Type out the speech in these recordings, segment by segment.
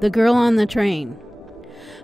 The girl on the train.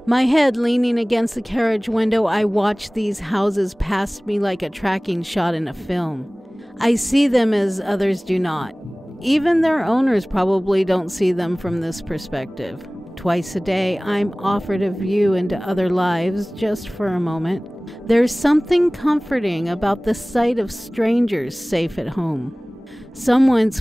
My head leaning against the carriage window, I watch these houses pass me like a tracking shot in a film. I see them as others do not. Even their owners probably don't see them from this perspective. Twice a day, I'm offered a view into other lives just for a moment. There's something comforting about the sight of strangers safe at home. Someone's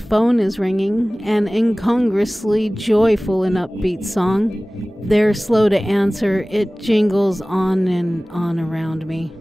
phone is ringing, an incongruously joyful and upbeat song. They're slow to answer, it jingles on and on around me.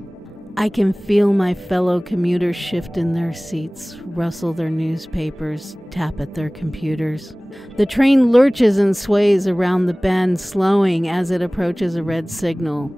I can feel my fellow commuters shift in their seats, rustle their newspapers, tap at their computers. The train lurches and sways around the bend, slowing as it approaches a red signal.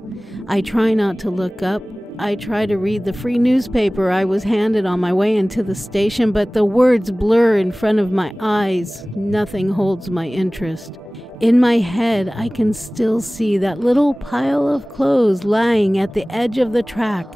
I try not to look up, I try to read the free newspaper I was handed on my way into the station, but the words blur in front of my eyes. Nothing holds my interest. In my head, I can still see that little pile of clothes lying at the edge of the track,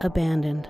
abandoned.